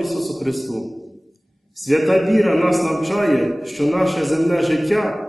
Ісусу Христу! Свята віра нас навчає, що наше земне життя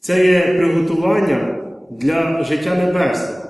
це є приготування для життя небесного.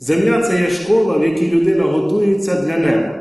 Земля це є школа, в якій людина готується для неба.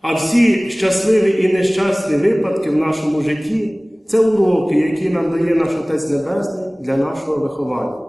А всі щасливі і нещасні випадки в нашому житті це уроки, які нам дає наш Отець Небесний для нашого виховання.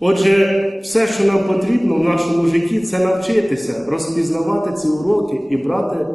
Отже, все, що нам потрібно в нашому житті, це навчитися розпізнавати ці уроки і брати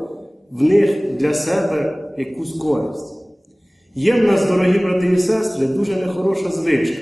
в них для себе якусь користь. Є в нас, дорогі брати і сестри, дуже нехороша звичка.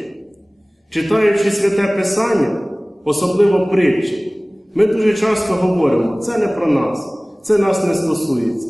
Читаючи святе Писання, особливо притчі, ми дуже часто говоримо, це не про нас, це нас не стосується.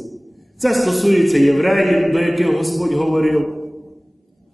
Це стосується євреїв, до яких Господь говорив,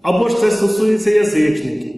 або ж це стосується язичників,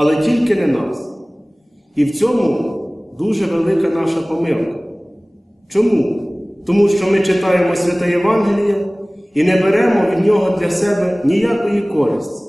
але тільки не нас. І в цьому дуже велика наша помилка. Чому? Тому що ми читаємо Святе Євангеліє і не беремо від нього для себе ніякої користі.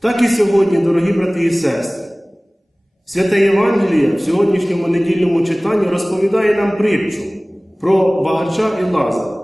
Так і сьогодні, дорогі брати і сестри, Святе Євангеліє в сьогоднішньому недільному читанні розповідає нам притчу про багача і Лазара.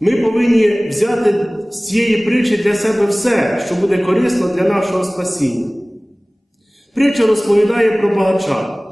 Ми повинні взяти з цієї притчі для себе все, що буде корисно для нашого спасіння. Притча розповідає про багача.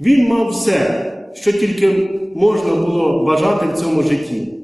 Він мав все, що тільки можна було бажати в цьому житті.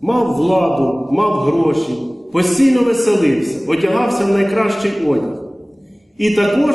Мав владу, мав гроші, постійно веселився, одягався в найкращий одяг. І також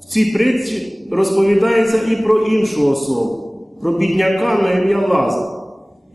в цій притчі розповідається і про іншу особу, про бідняка на ім'я Лазар,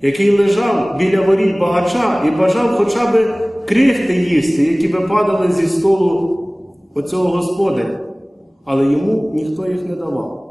який лежав біля воріт багача і бажав хоча б крихти їсти, які би падали зі столу оцього господаря, але йому ніхто їх не давав.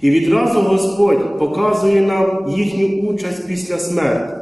І відразу Господь показує нам їхню участь після смерті.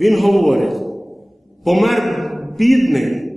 Він говорить: помер бідний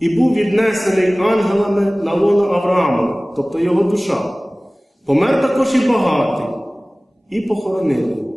і був віднесений ангелами на лоно Авраама, тобто його душа. Помер також і багатий, і похоронили.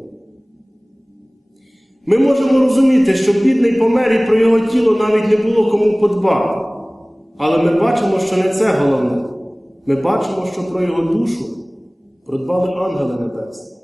Ми можемо розуміти, що бідний помер і про його тіло навіть не було кому подбати. Але ми бачимо, що не це головне. Ми бачимо, що про його душу продбали ангели небесні.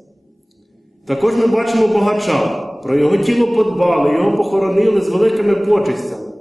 Також ми бачимо багача, про його тіло подбали, його похоронили з великими почестями.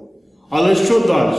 Але що далі?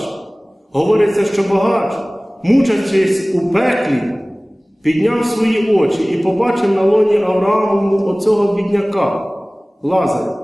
Говориться, що багач, мучачись у пеклі, підняв свої очі і побачив на лоні Авраамову оцього бідняка, Лазаря,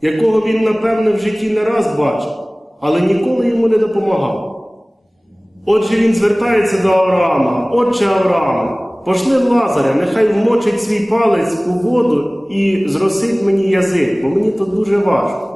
якого він, напевне, в житті не раз бачив, але ніколи йому не допомагав. Отже, він звертається до Авраама, Отче Авраама, пошли Лазаря, нехай вмочить свій палець у воду і зросить мені язик, бо мені тут дуже важко.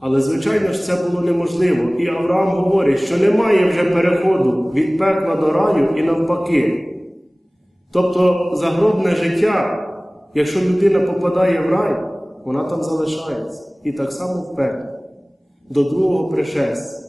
Але, звичайно ж, це було неможливо, і Авраам говорить, що немає вже переходу від пекла до раю і навпаки. Тобто загробне життя, якщо людина попадає в рай, вона там залишається. І так само в пеклі, до другого пришестя.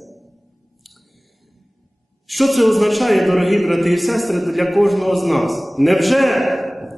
Що це означає, дорогі брати і сестри, для кожного з нас? Невже,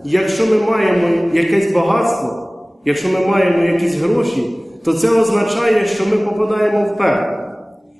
якщо ми маємо якесь багатство, якщо ми маємо якісь гроші, то це означає, що ми попадаємо в пекло.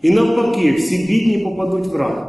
І навпаки, всі бідні попадуть в рай.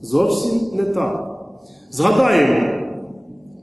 Зовсім не так. Згадаємо,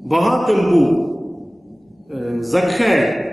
багатим був Закхей,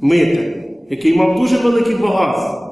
Митер, який мав дуже велике багатство.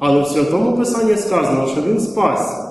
Але в Святому Писанні сказано, що він спасся.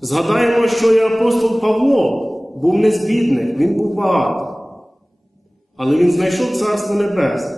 Згадаємо, що і апостол Павло був не з він був багатий. Але він знайшов Царство Небесне.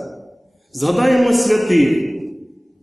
Згадаємо святих.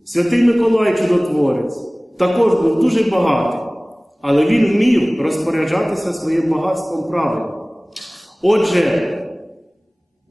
Святий Миколай Чудотворець також був дуже багатий, але він вмів розпоряджатися своїм багатством правильно. Отже,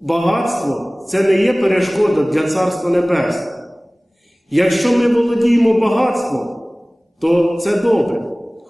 багатство це не є перешкода для Царства Небесного. Якщо ми володіємо багатством, то це добре.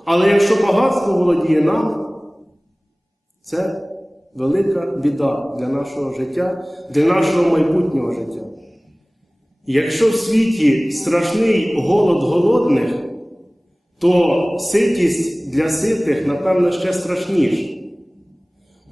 Але якщо багатство володіє нам, це велика біда для нашого життя, для нашого майбутнього життя. Якщо в світі страшний голод голодних, то ситість для ситих, напевно, ще страшніша.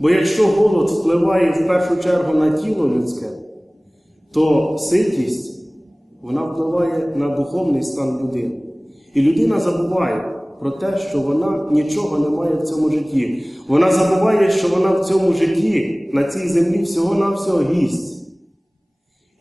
Бо якщо голод впливає в першу чергу на тіло людське, то ситість вона впливає на духовний стан людини. І людина забуває, про те, що вона нічого не має в цьому житті. Вона забуває, що вона в цьому житті, на цій землі всього-навсього гість.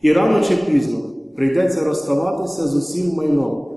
І рано чи пізно прийдеться розставатися з усім майном.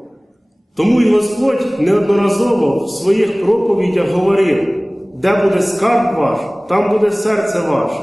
Тому і Господь неодноразово в своїх проповідях говорив, де буде скарб ваш, там буде серце ваше.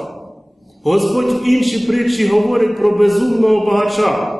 Господь в іншій притчі говорить про безумного багача,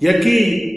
який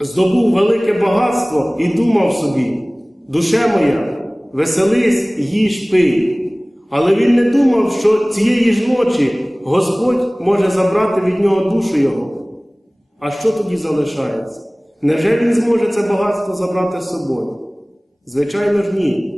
здобув велике багатство і думав собі, душе моя, веселись, їж пий. Але він не думав, що цієї ж ночі Господь може забрати від нього душу його. А що тоді залишається? Невже він зможе це багатство забрати з собою? Звичайно ж ні.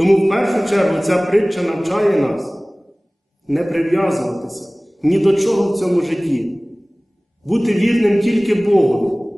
Тому в першу чергу ця притча навчає нас не прив'язуватися ні до чого в цьому житті, бути вірним тільки Богу.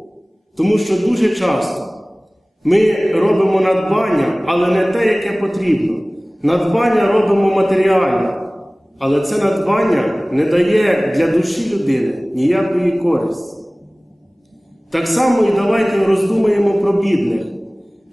Тому що дуже часто ми робимо надбання, але не те, яке потрібно. Надбання робимо матеріальне, але це надбання не дає для душі людини ніякої користі. Так само і давайте роздумаємо про бідних.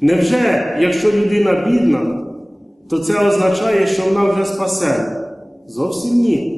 Невже, якщо людина бідна, то це означає, що вона вже спасе? Зовсім ні.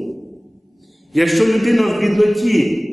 Якщо людина в бідноті,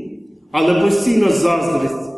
але постійно заздрість,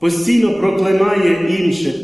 постійно проклинає інших,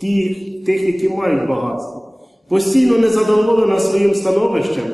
тих, тих, які мають багатство, постійно незадоволена своїм становищем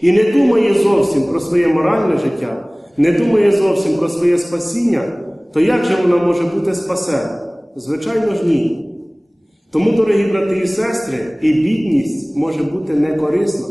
і не думає зовсім про своє моральне життя, не думає зовсім про своє спасіння, то як же вона може бути спасена? Звичайно ж ні. Тому, дорогі брати і сестри, і бідність може бути некорисна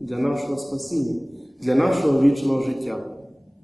для нашого спасіння, для нашого вічного життя.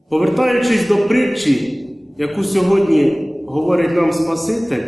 Повертаючись до притчі, яку сьогодні говорить нам Спаситель,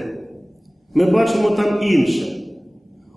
ми бачимо там інше.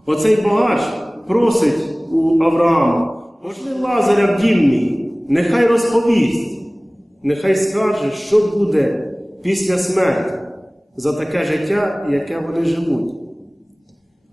Оцей багач просить у Авраама, пошли Лазаря в дім нехай розповість, нехай скаже, що буде після смерті за таке життя, яке вони живуть.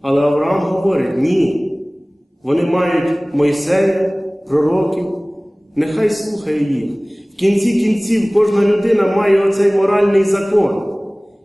Але Авраам говорить: ні, вони мають Мойсея, пророків, нехай слухає їх. В кінці кінців кожна людина має оцей моральний закон,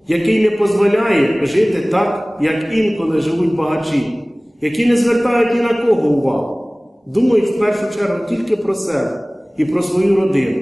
який не дозволяє жити так, як інколи живуть багачі, які не звертають ні на кого увагу, думають в першу чергу тільки про себе і про свою родину.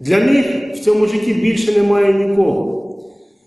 Для них в цьому житті більше немає нікого.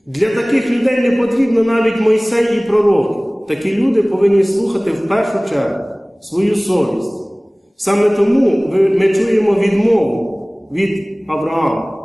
Для таких людей не потрібно навіть Мойсей і пророки. Такі люди повинні слухати в першу чергу свою совість. Саме тому ми чуємо відмову від Авраама.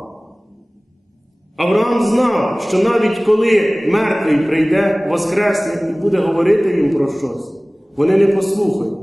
Авраам знав, що навіть коли мертвий прийде, воскресне і буде говорити їм про щось, вони не послухають.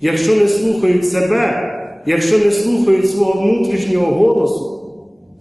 Якщо не слухають себе, якщо не слухають свого внутрішнього голосу,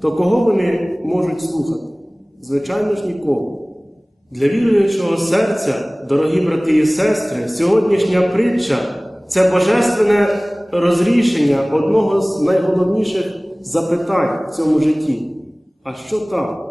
то кого вони можуть слухати? Звичайно ж нікого. Для віруючого серця, дорогі брати і сестри, сьогоднішня притча це божественне розрішення одного з найголовніших запитань в цьому житті. А що там?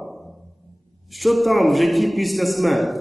Що там в житті після смерті?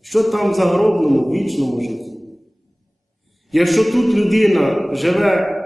Що там в загробному вічному житті? Якщо тут людина живе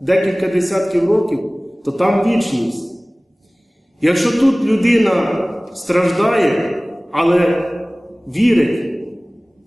декілька десятків років, то там вічність. Якщо тут людина страждає, але вірить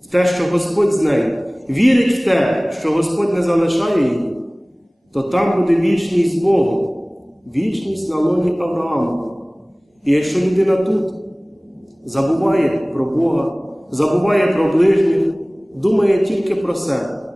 в те, що Господь з нею, вірить в те, що Господь не залишає її, то там буде вічність з Богом, вічність на лоні Авраама. І якщо людина тут забуває про Бога, забуває про ближніх, думає тільки про себе,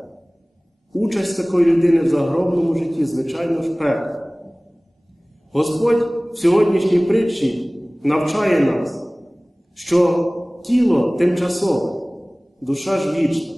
участь такої людини в загробному житті, звичайно ж, пекло. Господь в сьогоднішній притчі навчає нас, що тіло тимчасове, душа ж вічна.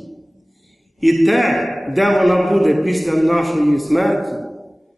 І те, де вона буде після нашої смерті,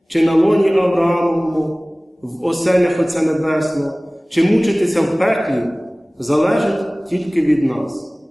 чи на лоні Авраамовому, в оселях Отця Небесного, чи мучитися в пеклі, залежить тільки від нас.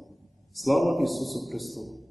Слава Ісусу Христу!